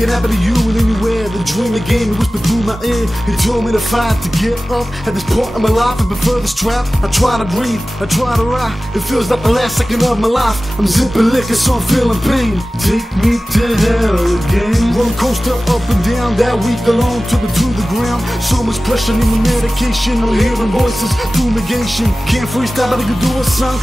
can happen to you and anywhere. The dream, the game, it whispered through my ear. It told me to fight to get up. At this point in my life, I prefer the strap. I try to breathe, I try to rock. It feels like the last second of my life. I'm zipping liquor, so I'm feeling pain. Take me to hell again. Roller coaster up and down. That week alone took me to the ground. So much pressure, need my medication. I'm hearing voices through negation. Can't freestyle, but I can do a song.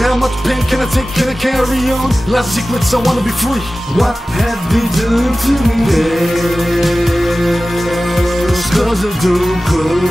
How much pain can I take? Can I carry on? Last secrets, I wanna be free. What have they done to me? Yes, cause I do close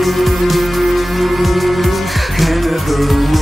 it hurt.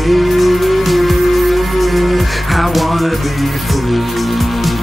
I wanna be free.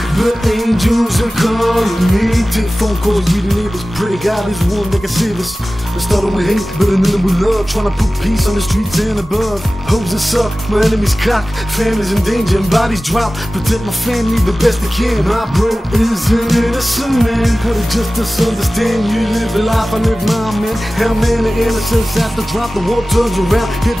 The angels are calling me. Take phone calls, reading neighbors. Pray to God is one that can save us. I started with hate, but ended with love. Trying to put peace on the streets and above. Hoes that suck, my enemies cock. Families in danger and bodies drop. Protect my family the best I can. My bro is an innocent man. But it just doesn't understand. You live a life, I live mine, man. How many innocents to drop? The war turns around. Hip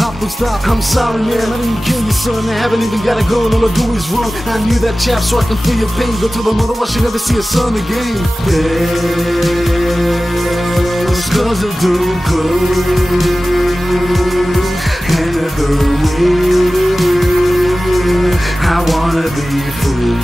hop will stop. I'm sorry, man. I didn't kill your son. I haven't even got a gun. All I do is run. I knew that chap so I can feel your pain Go tell the mother why she never see her son again. There's cause of way I wanna be free.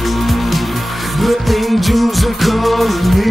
The angels are calling me.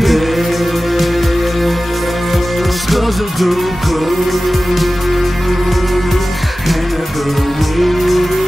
Cause of Dooku And the way